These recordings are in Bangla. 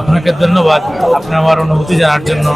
আপনাকে ধন্যবাদ, আপনি আমার অনুভূতি জানার জন্য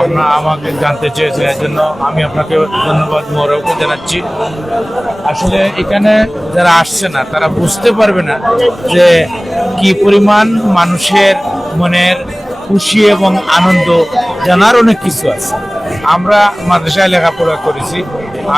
আপনার আমাকে জানতে চেয়েছেন এর জন্য, আমি আপনাকে ধন্যবাদ মোরকে জানাচ্ছি। আসলে এখানে যারা আসছে না, তারা বুঝতে পারবে না যে কি পরিমাণ মানুষের মনের খুশি এবং আনন্দ জানার অনেক কিছু আছে। আমরা মাদ্রাসায় লেখাপড়া করেছি,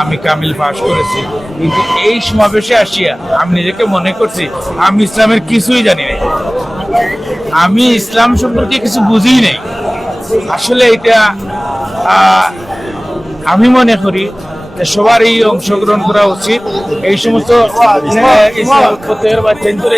আমি কামিল পাস করেছি। কিন্তু এই সমাবেশে আসিয়া আমি নিজেকে মনে করছি, আমি ইসলামের কিছুই জানি না আমি ইসলাম সম্পর্কে কিছু বুঝিই নাই। আসলে এটা আমি মনে করি সবারই অংশগ্রহণ করা উচিত। এই সমস্ত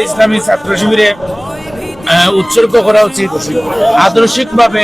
ইসলাম ছাত্র শিবিরে উৎসর্গ করা উচিত। আদর্শিকভাবে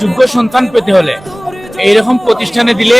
যোগ্য সন্তান পেতে হলে এইরকম প্রতিষ্ঠানে দিলে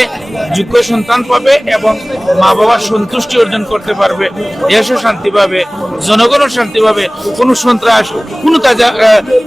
যোগ্য সন্তান পাবে এবং মা বাবার সন্তুষ্টি অর্জন করতে পারবে দেশও শান্তি পাবে, জনগণও শান্তি পাবে, কোনো সন্ত্রাস, কোনো তাজা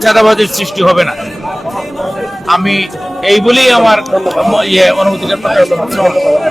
চাঁদাবাজের সৃষ্টি হবে না। আমি এই বলেই আমার ইয়ে অনুভূতিটা।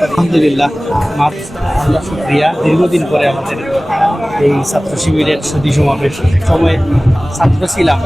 আলহামদুলিল্লাহ মাছ আল্লাহ শুক্রিয়া। দীর্ঘদিন পরে আমাদের এই ছাত্র শিবিরের সুদী সমাবেশ সময় ছাত্র ছিলাম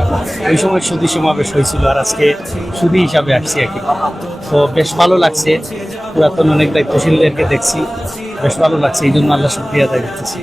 ওই সময় সুদী সমাবেশ হয়েছিল আর আজকে সুদী হিসাবে আসছি আর কি। তো বেশ ভালো লাগছে, পুরাতন অনেক দায়িত্বশীলদেরকে দেখছি, বেশ ভালো লাগছে, এই জন্য আল্লাহ শুক্রিয়া আদায় করতেছি।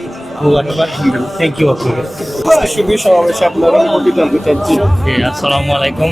আসসালামু আলাইকুম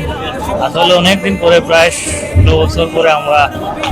আসলে অনেকদিন পরে, প্রায় ষোলো বছর পরে আমরা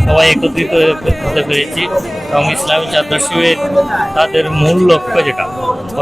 সবাই একত্রিত হতে পেরেছি। এবং ইসলামী ছাত্র তাদের মূল লক্ষ্য যেটা,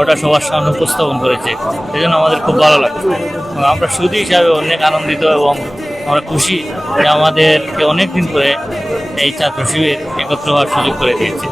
ওটা সবার সামনে উপস্থাপন করেছে। সেই জন্য আমাদের খুব ভালো লাগছে। আমরা শুধু হিসাবে অনেক আনন্দিত এবং আমরা খুশি যে আমাদেরকে অনেক দিন পরে এই ছাত্র শিবির একত্র হওয়ার সুযোগ করে দিয়েছে।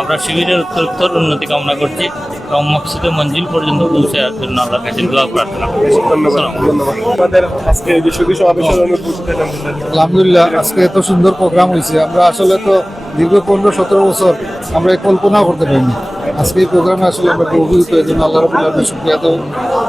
আমরা শিবিরের উত্তরোত্তর উন্নতি কামনা করছি। এবং মকসুদে মঞ্জিল পর্যন্ত পৌঁছার জন্য আল্লাহর কাছে দোয়া প্রার্থনা করছি। ধন্যবাদ। আসসালামু আলাইকুম। ধন্যবাদ আমাদের আজকে এই যে শুধু সমাবেশের অনুভূতিটা জানতে চাচ্ছি আলহামদুলিল্লাহ আজকে এত সুন্দর প্রোগ্রাম হয়েছে। আমরা আসলে তো দীর্ঘ পনেরো সতেরো বছর আমরা এই কল্পনাও করতে পারিনি। আজকে এই প্রোগ্রামে আসলে আমরা খুব অভিভূত এই জন্য আল্লাহ রবুল আলমের শুক্রিয়া তো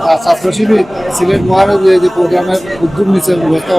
আর ছাত্র শিবির সিলেট এই যে প্রোগ্রামের উদ্যোগ নিচ্ছে ব্যবস্থা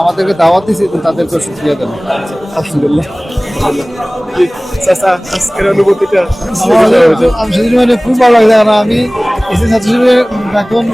আমাদেরকে দাওয়াত দিয়েছে তো তাদেরকে শুক্রিয়া দেন আলহামদুলিল্লাহ। আমি মানে খুব ভালো লাগছে কারণ আমি এসে ছাত্র শিবিরের এখন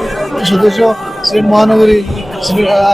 সদস্য সিলেট মহানগরী।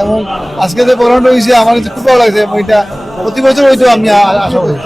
এবং আজকে যে প্রোগ্রামটা হয়েছে আমার খুব ভালো লাগছে এবং এটা প্রতি বছর হইতো আমি আশা করি।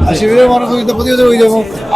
আর শিবিরের মনে করি তো প্রতি বছর হইতো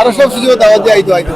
আরও সব সুযোগ দাওয়াত দিয়ে আইতো আইতো।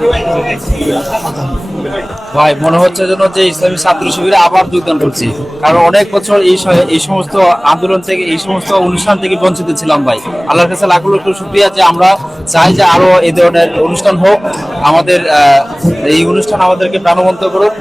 ভাই মনে হচ্ছে যেন যে ইসলামী ছাত্র শিবিরে আবার যোগদান করছি। কারণ অনেক বছর এই এই সমস্ত আন্দোলন থেকে এই সমস্ত অনুষ্ঠান থেকে বঞ্চিত ছিলাম ভাই। আল্লাহর কাছে লাখ লক্ষ শুক্রিয়া যে আমরা চাই যে আরও এই ধরনের অনুষ্ঠান হোক। আমাদের আহ, এই অনুষ্ঠান আমাদেরকে প্রাণবন্ত করুক।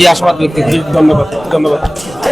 এই আশাবাদ ব্যক্তি ধন্যবাদ ধন্যবাদ।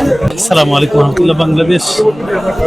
আসসালামু আলাইকুম রহমতুল্লাহ, বাংলাদেশ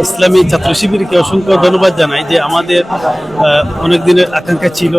ইসলামী ছাত্র শিবিরকে অসংখ্য ধন্যবাদ জানাই যে আমাদের অনেক দিনের আকাঙ্ক্ষা ছিল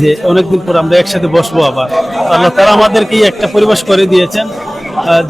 যে অনেকদিন পর আমরা একসাথে বসবো আবার। আল্লাহ তারা আমাদেরকেই একটা পরিবেশ করে দিয়েছেন।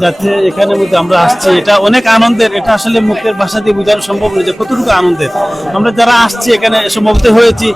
যাতে এখানের মধ্যে আমরা আসছি। এটা অনেক আনন্দের, এটা আসলে মুখের ভাষা দিয়ে বোঝানো সম্ভব নয় যে কতটুকু আনন্দের। আমরা যারা আসছি এখানে সমবেত হয়েছি।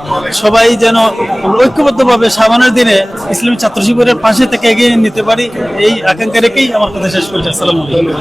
সবাই যেন আমরা ঐক্যবদ্ধভাবে সাবানের দিনে ইসলামী ছাত্র শিবিরের পাশে থেকে এগিয়ে নিতে পারি, এই আকাঙ্ক্ষা রেখেই আমার কথা শেষ করছি। আসসালামু আলাইকুম।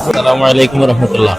আসসালামু আলাইকুম রহমতুল্লাহ।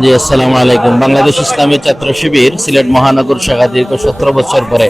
জি, আসসালামু আলাইকুম। বাংলাদেশ ইসলামী ছাত্র শিবির সিলেট মহানগর শাখা দীর্ঘ সতেরো বছর পরে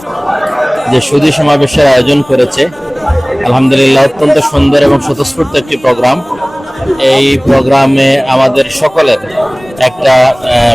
যে সুদী সমাবেশের আয়োজন করেছে আলহামদুলিল্লাহ, অত্যন্ত সুন্দর এবং স্বতঃস্ফূর্ত একটি প্রোগ্রাম। এই প্রোগ্রামে আমাদের সকলের একটা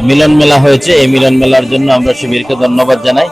মিলন মেলা হয়েছে। এই মিলন মেলার জন্য আমরা শিবিরকে ধন্যবাদ জানাই।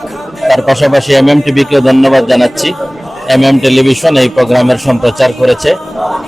তার পাশাপাশি এম এম টিভিকেও ধন্যবাদ জানাচ্ছি। এম এম টেলিভিশন এই প্রোগ্রামের সম্প্রচার করেছে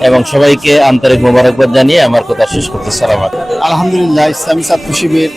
এবং সবাইকে আন্তরিক মোবারকবাদ জানিয়ে আমার কথা শেষ করতে সালাম আলহামদুলিল্লাহ, ইসলামী ছাত্র শিবির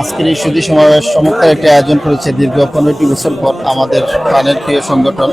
আজকের এই সুদী সমাবেশ চমৎকার একটি আয়োজন করেছে। দীর্ঘ পনেরোটি বছর পর আমাদের প্রাণের প্রিয় সংগঠন।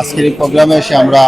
আজকের এই প্রোগ্রামে এসে আমরা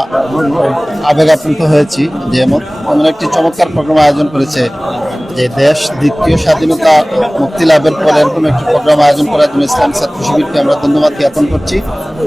আবেগ আপ্লুত হয়েছি যে এমন একটি চমৎকার প্রোগ্রাম আয়োজন করেছে যে দেশ দ্বিতীয় স্বাধীনতা মুক্তি লাভের পর এরকম একটি প্রোগ্রাম আয়োজন করার জন্য ইসলামী ছাত্র শিবিরকে আমরা ধন্যবাদ জ্ঞাপন করছি।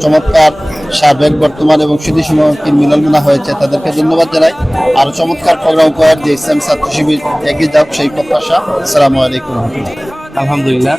চমৎকার সাবেক, বর্তমান এবং সুদী সমাবেশ মিলন মেলা হয়েছে তাদেরকে ধন্যবাদ জানাই। আরও চমৎকার প্রোগ্রাম উপহার যে ইসলামী ছাত্র শিবির এগিয়ে যাক সেই প্রত্যাশা। আসসালামু আলাইকুম। রহমতুল্লাহ আলহামদুলিল্লাহ,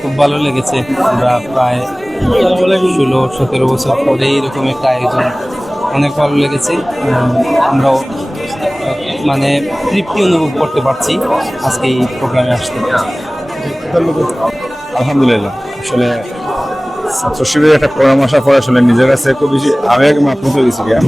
খুব ভালো লেগেছে। আমরা প্রায় ষোলো, সতেরো বছর পরে এরকম একটা আয়োজন অনেক ভালো লেগেছে। আমরাও মানে তৃপ্তি অনুভব করতে পারছি আজকে এই প্রোগ্রামে আসতে। আলহামদুলিল্লাহ, আসলে ছাত্র শিবিরের একটা প্রোগ্রাম আসার পরে আসলে নিজের কাছে খুব বেশি আমি একদম আপ্লুত হয়ে গেছি গিয়া।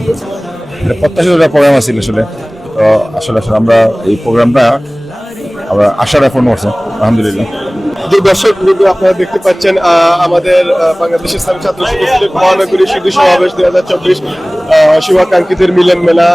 প্রত্যাশিত একটা প্রোগ্রাম আছিল আসলে। তো আসলে আসলে আমরা এই প্রোগ্রামটা আমরা আশাটা পূর্ণ করছি, আলহামদুলিল্লাহ। যে দর্শক বৃন্দ আপনারা দেখতে পাচ্ছেন আমাদের বাংলাদেশ ইসলামী ছাত্র সংসদের মহানগরী শুধু সমাবেশ দুই হাজার চব্বিশ শুভাকাঙ্ক্ষীদের মিলন মেলা।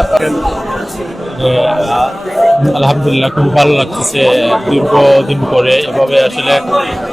আলহামদুলিল্লাহ, খুব ভালো লাগতেছে দীর্ঘদিন পরে। এভাবে আসলে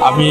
আমি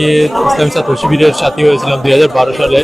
ইসলামী ছাত্র শিবিরের সাথী হয়েছিলাম দুই হাজার বারো সালে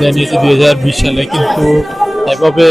জানিয়েছি দুই হাজার বিশ সালে, কিন্তু এভাবে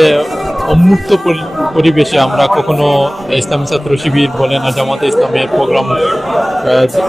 উন্মুক্ত পরি- পরিবেশে আমরা কখনো ইসলামী ছাত্র শিবির বলে না জামাতে ইসলামের প্রোগ্রাম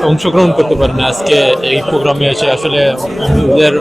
অংশগ্রহণ করতে পারি না। আজকে এই প্রোগ্রামে এসে আসলে নিজের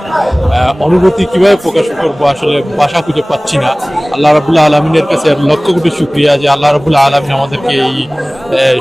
অনুভূতি কীভাবে প্রকাশ করব আসলে বাসা খুঁজে পাচ্ছি না। আল্লাহ রাবুল্লাহ আলমিনের কাছে লক্ষ কোটি শুক্রিয়া যে আল্লাহ রাবুল্লাহ আলমিন আমাদেরকে এই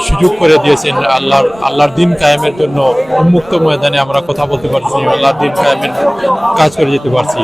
সুযোগ করে দিয়েছেন। আল্লাহর আল্লাহর দিন কায়েমের জন্য উন্মুক্ত ময়দানে আমরা কথা বলতে পারছি আল্লাহর দিন কায়েমের কাজ করে যেতে পারছি।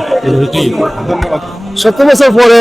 সত্তর বছর পরে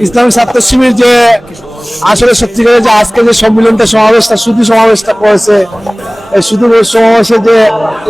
ইসলামী ছাত্র যে আসলে সত্যিকারের যে আজকে যে সম্মিলনটা সমাবেশটা, শুধু সমাবেশটা করেছে শুধু সমাবেশে যে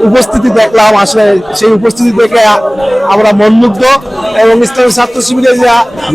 উপস্থিতি দেখলাম, আসলে সেই উপস্থিতি দেখে আমরা মনমুগ্ধ এবং ইসলামী ছাত্র শিবিরের যে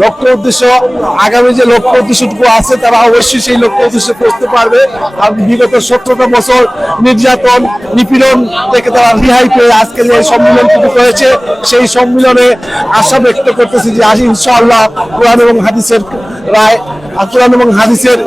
লক্ষ্য উদ্দেশ্য, আগামী যে লক্ষ্য উদ্দেশ্যটুকু আছে, তারা অবশ্যই সেই লক্ষ্য উদ্দেশ্যে করতে পারবে। আর বিগত সতেরোটা বছর নির্যাতন, নিপীড়ন থেকে তারা রিহাই পেয়ে আজকে যে সম্মিলনটুকু করেছে, সেই সম্মিলনে আশা ব্যক্ত করতেছি যে আজ ইনশাআল্লাহ কোরআন এবং হাদিসের রায় আচরণ এবং হাদিসের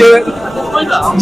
যে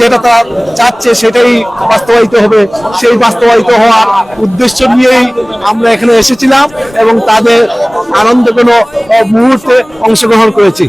যেটা তারা চাচ্ছে সেটাই বাস্তবায়িত হবে, সেই বাস্তবায়িত হওয়ার উদ্দেশ্য নিয়েই আমরা এখানে এসেছিলাম এবং তাদের আনন্দ কোনো মুহূর্তে অংশগ্রহণ করেছি।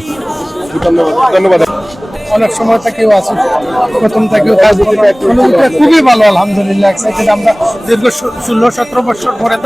ধন্যবাদ ধন্যবাদ। অনেক সময় থেকেও আছে। প্রথম থেকেও কাজ অনুভূতিটা খুবই ভালো, আলহামদুলিল্লাহ এক্সাইটেড আমরা দীর্ঘ ষোলো, সতেরো বছর পরে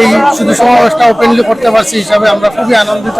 এই শুধু সমাবেশটা ওপেনলি করতে পারছি হিসাবে আমরা খুবই আনন্দিত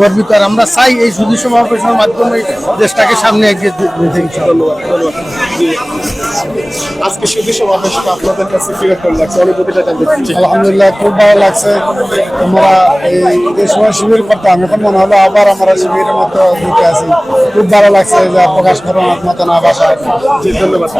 গর্বিত। আর আমরা চাই এই শুধু সমাবেশের মাধ্যমে দেশটাকে সামনে এগিয়ে দিতে ইনশাআল্লাহ। আজকে সমাবেশটা আপনাদের কাছে লাগছে। অনুভূতিটা জানতে আলহামদুলিল্লাহ খুব ভালো লাগছে। আমরা এই সময় শিবির করতাম এখন মনে হলো আবার আমরা শিবিরের মতো দিতে আছি। খুব ভালো লাগছে যে প্রকাশ করার মতো না জি ধন্যবাদ।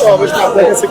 সমাবেশটা আপনার কাছে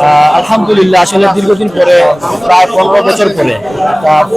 আহ, আলহামদুলিল্লাহ আসলে দীর্ঘদিন পরে প্রায় পনেরো বছর পরে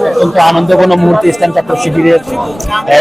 অত্যন্ত আনন্দঘন মুহূর্তে ইসলাম ছাত্র শিবিরের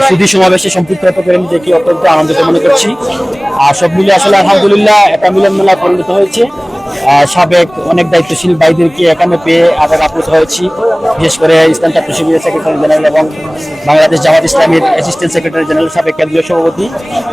সুধী সমাবেশে সম্পৃক্ত হতে পেরে নিজেকে অত্যন্ত আনন্দিত মনে করছি। আর সব মিলে আসলে আলহামদুলিল্লাহ একটা মিলন মেলা পরিণত হয়েছে। সাবেক অনেক দায়িত্বশীল ভাইদেরকে এখানে পেয়ে আবার আপ্লুত হয়েছি। বিশেষ করে ইসলাম ছাত্র শিবিরের সেক্রেটারি জেনারেল এবং বাংলাদেশ জামাত ইসলামীর অ্যাসিস্ট্যান্ট সেক্রেটারি জেনারেল সাবেক কেন্দ্রীয় সভাপতি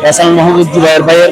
এহসান মাহমুদ জুবাইর ভাইয়ের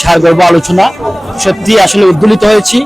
সারগর্ভ আলোচনা। সত্যি আসলে উদ্দোলিত হয়েছি,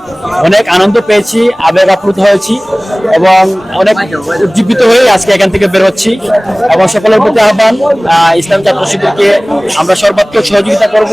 অনেক আনন্দ পেয়েছি, আবেগ আপ্লুত হয়েছি। এবং অনেক উজ্জীবিত হয়ে আজকে এখান থেকে বের হচ্ছি। এবং সকলের প্রতি আহ্বান আহ, ইসলাম ছাত্র শিবিরকে আমরা সর্বাত্মক সহযোগিতা করব।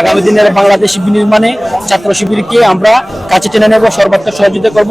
আগামী দিনের বাংলাদেশ বিনির্মাণে ছাত্র শিবিরকে আমরা কাছে টেনে নেব সর্বাত্মক সহযোগিতা করব।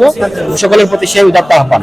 সকলের প্রতি সেই উদাত্ত আহ্বান।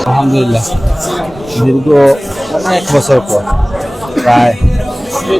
আলহামদুলিল্লাহ। দীর্ঘ বছর পর প্রায়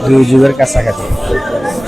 দুই যুগের কাছাকাছি।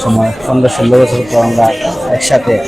সময়, পনেরো ষোলো বছর পর আমরা একসাথে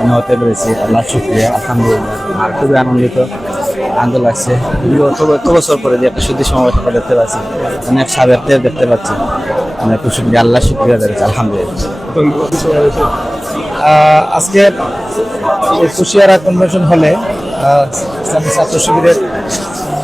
আমি হতে পেরেছি, আল্লাহ শুক্রিয়া, আলহামদুলিল্লাহ। আর খুবই আনন্দিত, আনন্দ লাগছে। এত- বছর পরে যে একটা শুদ্ধি সমাবেশ আমরা দেখতে পাচ্ছি অনেক সাবেকদের দেখতে পাচ্ছি। আমরা খুব শুক্রিয়া, আল্লাহ শুক্রিয়া পেরেছি আলহামদুলিল্লাহ। আজকে কুশিয়ারা কনভেনশন হলে ছাত্র শিবিরের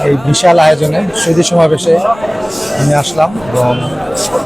এই বিশাল আয়োজনে শহীদ সমাবেশে আমি আসলাম এবং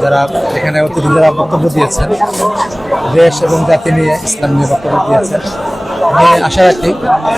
যারা এখানে অতিথি যারা বক্তব্য দিয়েছেন দেশ এবং জাতি নিয়ে ইসলাম নিয়ে বক্তব্য দিয়েছেন আমি আশা রাখি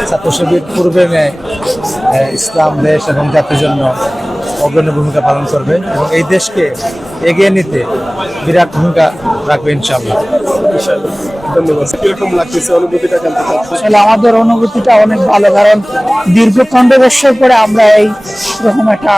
ছাত্র পূর্বে আহ, ইসলাম দেশ এবং জাতির জন্য অগ্রণী ভূমিকা পালন করবে এবং এই দেশকে এগিয়ে নিতে বিরাট ভূমিকা রাখবে ইনশাআল্লাহ। আসলে আমাদের অনুভূতিটা অনেক ভালো, কারণ দীর্ঘ পনেরো বছর পরে আমরা এই রকম একটা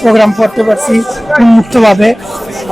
প্রোগ্রাম করতে পারছি উন্মুক্তভাবে।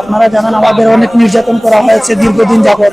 আপনারা জানেন আমাদের অনেক নির্যাতন করা হয়েছে দীর্ঘদিন যাবৎ।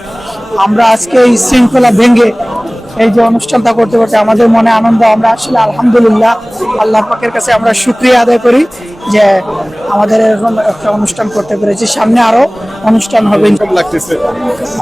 আমরা আজকে এই শৃঙ্খলা ভেঙে এই যে অনুষ্ঠানটা করতে করতে আমাদের মনে আনন্দ, আমরা আসলে আলহামদুলিল্লাহ আল্লাহ পাকের কাছে আমরা শুক্রিয়া আদায় করি যে আমাদের এরকম একটা অনুষ্ঠান করতে পেরেছি। সামনে আরও অনুষ্ঠান হবে। লাগতেছে।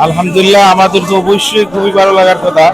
আলহামদুলিল্লাহ আমাদের তো অবশ্যই খুবই ভালো লাগার কথা।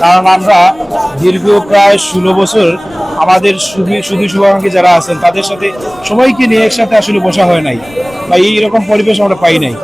কারণ আমরা দীর্ঘ প্রায় ষোলো বছর আমাদের শুধু শুধু শুভাকাঙ্ক্ষী যারা আছেন, তাদের সাথে সবাইকে নিয়ে একসাথে আসলে বসা হয় নাই বা এইরকম পরিবেশ আমরা পাই নাই।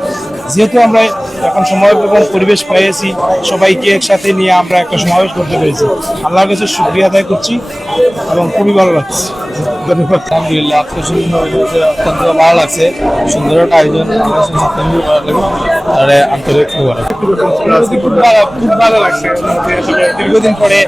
যেহেতু আমরা এখন সময় এবং পরিবেশ পাইয়েছি, সবাইকে একসাথে নিয়ে আমরা একটা সমাবেশ করতে পেরেছি। আল্লাহর কাছে শুক্রিয়া আদায় করছি এবং খুবই ভালো লাগছে। ধন্যবাদ আলহামদুলিল্লাহ আজকে অত্যন্ত ভালো লাগছে। সুন্দর একটা আয়োজন আন্তরিক কীরকম ছিল আজকে খুব ভালো লাগছে। আসলে দীর্ঘদিন পরে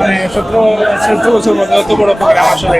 মানে সতেরো চোদ্দ বছর মধ্যে এত বড় প্রোগ্রাম আসলে।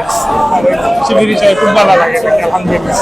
শিবির হিসাবে খুব ভালো লাগে। আলহামদুলিল্লাহ।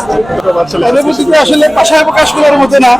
আসলে আসলে ভাষায় প্রকাশ করার মতো না।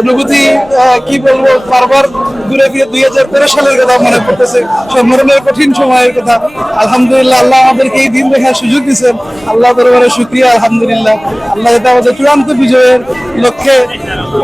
অনুভূতি আহ, কি বলব বারবার ঘুরে ফিরে দুই হাজার তেরো সালের কথা মনে পড়তেছে। সব মরণের কঠিন সময়ের কথা। আলহামদুলিল্লাহ আল্লাহ আমাদেরকে এই দিন দেখার সুযোগ দিচ্ছেন আল্লাহ দরবারে সুক্রিয়া আলহামদুলিল্লাহ। আল্লাহ যাতে আমাদের চূড়ান্ত বিজয়ের লক্ষ্যে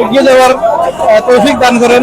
এগিয়ে যাওয়ার তৌফিক দান করেন।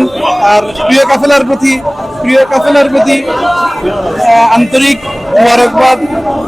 আর প্রিয় কাফেলার প্রতি, প্রিয় কাফেলার প্রতি আন্তরিক মোবারকবাদ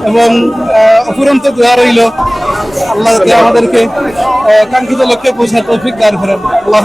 এবং আহ, অফুরন্ত দোয়া রইল। আল্লাহ যাতে আমাদেরকে কাঙ্ক্ষিত লক্ষ্যে পৌঁছার তৌফিক দান করেন। আল্লাহ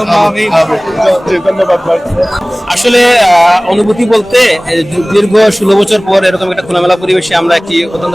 ধন্যবাদ আসলে আহ, অনুভূতি বলতে দীর্ঘ ষোলো বছর পর এরকম একটা খোলামেলা পরিবেশে আমরা একটি অত্যন্ত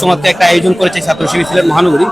চমৎকার একটা আয়োজন করেছি ছাত্র শিবির মহানগরী।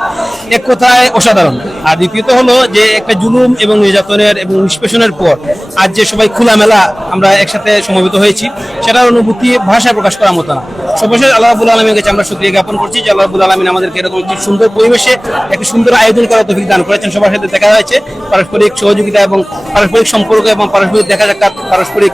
এক কথায় অসাধারণ। আর দ্বিতীয়ত হলো যে একটা জুলুম এবং নির্যাতনের এবং নিষ্পেষণের পর আজ যে সবাই খোলামেলা আমরা একসাথে সমবেত হয়েছি, সেটার অনুভূতি ভাষায় প্রকাশ করার মতো না। সর্বশেষ আল্লাহ রাবুল আলমীর কাছে আমরা শুক্রিয়া জ্ঞাপন করছি যে আল্লাহ রাবুল আলমিন আমাদেরকে এরকম একটি সুন্দর পরিবেশে একটি সুন্দর আয়োজন করার তৌফিক দান করেছেন। সবার সাথে দেখা হয়েছে। পারস্পরিক সহযোগিতা এবং পারস্পরিক সম্পর্ক এবং পারস্পরিক দেখা যাক পারস্পরিক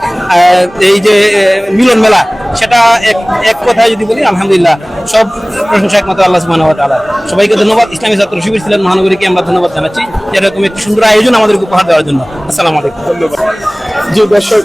এই যে মিলন মেলা সেটা এক এক কথায় যদি বলি, আলহামদুলিল্লাহ, সব প্রশংসা একমাত্র আল্লাহ সুবাহ ওয়া সবাইকে ধন্যবাদ। ইসলামী ছাত্র শিবির ছিলেন মহানগরীকে আমরা ধন্যবাদ জানাচ্ছি। এরকম একটি সুন্দর আয়োজন আমাদেরকে উপহার দেওয়ার জন্য। আসসালাম আলাইকুম। ধন্যবাদ। জি, দর্শক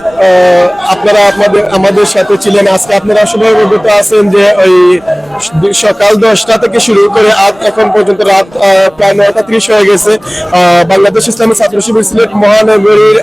আপনারা আপনাদের আমাদের সাথে ছিলেন। আজকে আপনারা সবাই অবগত আছেন যে ওই সকাল দশটা থেকে শুরু করে আজ এখন পর্যন্ত রাত প্রায় নয়টা ত্রিশ হয়ে গেছে। বাংলাদেশ ইসলামী ছাত্র শিবির সিলেট মহানগরীর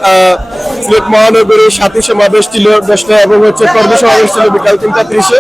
সিলেট মহানগরীর সাথী সমাবেশ ছিল দশটা এবং হচ্ছে পর্ব সমাবেশ ছিল বিকাল তিনটা ত্রিশে।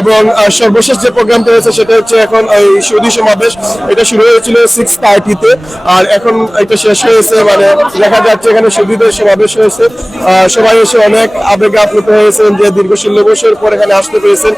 এবং সর্বশেষ যে প্রোগ্রামটা হয়েছে সেটা হচ্ছে এখন ওই সৌদি সমাবেশ। এটা শুরু হয়েছিল সিক্স থার্টিতে আর এখন এটা শেষ হয়েছে মানে দেখা যাচ্ছে এখানে সুদীদের সমাবেশ হয়েছে। সবাই এসে অনেক আবেগে আপ্লুত হয়েছেন যে দীর্ঘ ষোলো বছর পর এখানে আসতে পেরেছেন।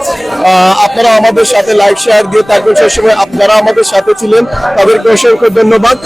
আপনারা আমাদের সাথে লাইক শেয়ার দিয়ে থাকবেন। সেই সময় আপনারা আমাদের সাথে ছিলেন। তাদেরকে অসংখ্য ধন্যবাদ।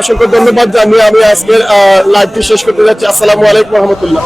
অসংখ্য ধন্যবাদ জানিয়ে আমি আজকের লাইভটি শেষ করতে যাচ্ছি। আসসালামু আলাইকুম রহমতুল্লাহ।